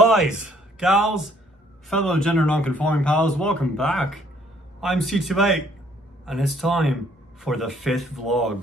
Guys, gals, fellow gender non-conforming pals, welcome back. I'm C28, and it's time for the fifth vlog.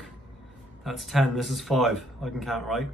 That's 10, this is 5. I can count, right?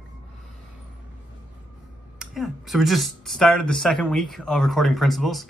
Yeah, so we just started the second week of recording principles,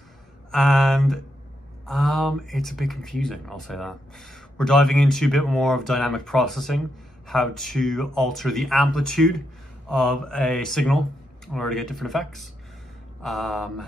and um, it's a bit confusing, I'll say that. We're diving into a bit more of dynamic processing, how to alter the amplitude of a signal in order to get different effects. Um,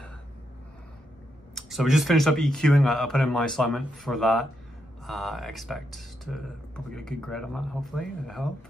so we just finished up EQing. I, put in my assignment for that. Uh, I expect to probably get a good grade on that, hopefully. I hope.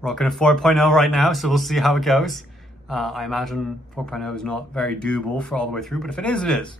Rocking a 4.0 right now, so we'll see how it goes. Uh, I imagine 4.0 is not very doable for all the way through, but if it is, it is.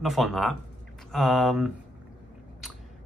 Enough on that. Um,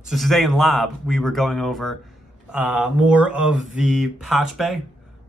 so today in lab, we were going over uh, more of the patch bay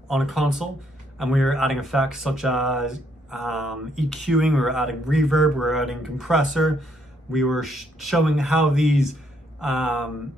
on a console, and we were adding effects such as um, EQing, we were adding reverb, we were adding compressor, we were sh showing how these um,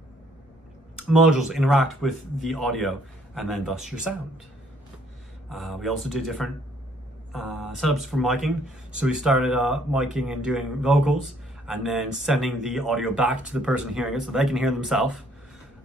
modules interact with the audio and then thus your sound. Uh, we also did different uh, setups for miking. So we started uh, miking and doing vocals and then sending the audio back to the person hearing it so they can hear themselves.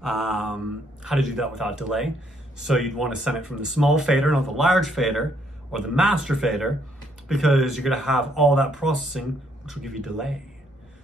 Um, how to do that without delay. So you'd want to send it from the small fader, not the large fader, or the master fader, because you're going to have all that processing, which will give you delay.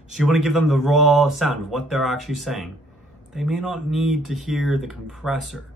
So you want to give them the raw sound of what they're actually saying. They may not need to hear the compressor.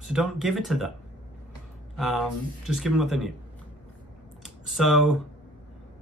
So don't give it to them. Um, just give them what they need. So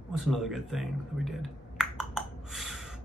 what's another good thing that we did?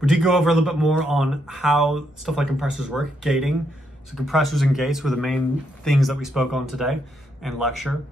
We did go over a little bit more on how stuff like compressors work, gating. So compressors and gates were the main things that we spoke on today in lecture.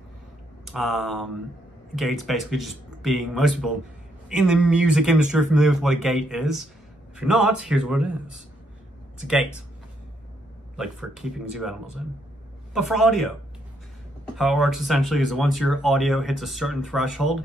Um, gates basically just being most people in the music industry are familiar with what a gate is. If you're not, here's what it is. It's a gate, like for keeping zoo animals in, but for audio. How it works essentially is that once your audio hits a certain threshold,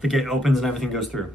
the gate opens and everything goes through.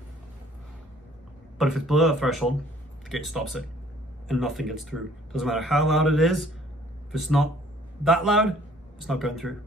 But if it's below that threshold, the gate stops it and nothing gets through. Doesn't matter how loud it is, if it's not that loud, it's not going through.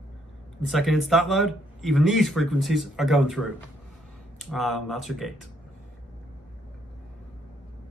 The second it's that loud, even these frequencies are going through. Um, that's your gate.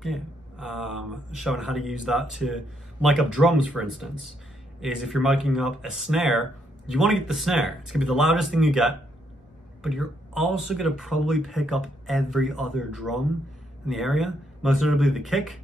Yeah, um, showing how to use that to mic up drums, for instance, is if you're miking up a snare, you want to get the snare. It's gonna be the loudest thing you get, but you're also gonna probably pick up every other drum in the area, most notably the kick.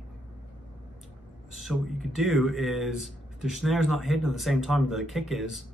So what you could do is, if the snare's not hitting at the same time the kick is,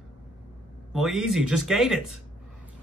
well, easy, just gate it.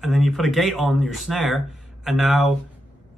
And then you put a gate on your snare, and now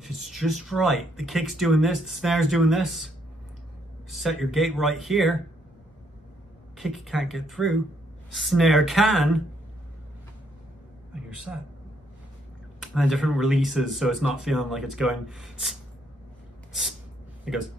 if it's just right, the kick's doing this, the snare's doing this, set your gate right here, kick can't get through, snare can, and you're set. And different releases, so it's not feeling like it's going, it goes,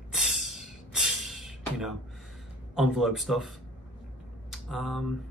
you know, envelope stuff. Um,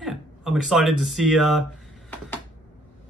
yeah, I'm excited to see uh,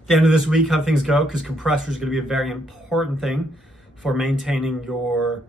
the end of this week how things go because compressor is going to be a very important thing for maintaining your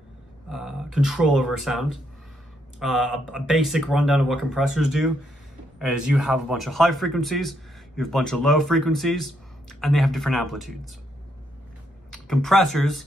uh, control over sound. Uh, a, a, basic rundown of what compressors do is you have a bunch of high frequencies, you have a bunch of low frequencies, and they have different amplitudes. Compressors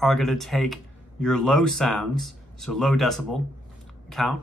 are going to take your low sounds, so low decibel count,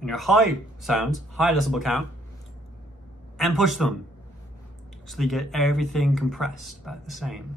and your high sounds, high decibel count, and push them so they get everything compressed about the same.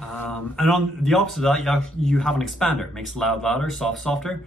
Um, and on the opposite of that, you have, you have an expander. It makes loud louder, soft softer.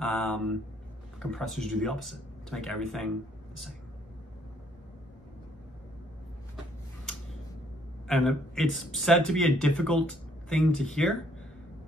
Um, compressors do the opposite to make everything the same. And it's said to be a difficult thing to hear,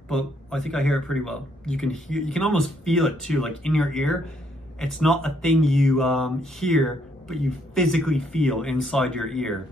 but I think I hear it pretty well. You can hear, you can almost feel it too, like in your ear. It's not a thing you um, hear but you physically feel inside your ear,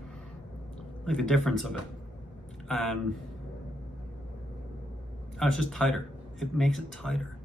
like the difference of it. And, and it's just tighter. It makes it tighter.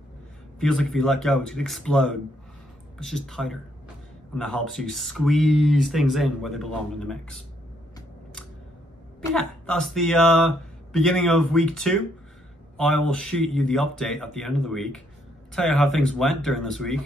Feels like if you let go, it's gonna explode. It's just tighter. And that helps you squeeze things in where they belong in the mix. But yeah, that's the uh, beginning of week two. I will shoot you the update at the end of the week, tell you how things went during this week.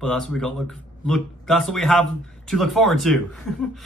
But that's what we got look look that's what we have to look forward to.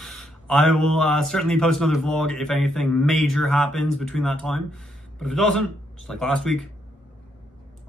I will uh, certainly post another vlog if anything major happens between that time. But if it doesn't, just like last week,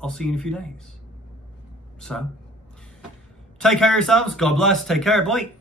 I'll see you in a few days. So, take care of yourselves. God bless. Take care. Bye.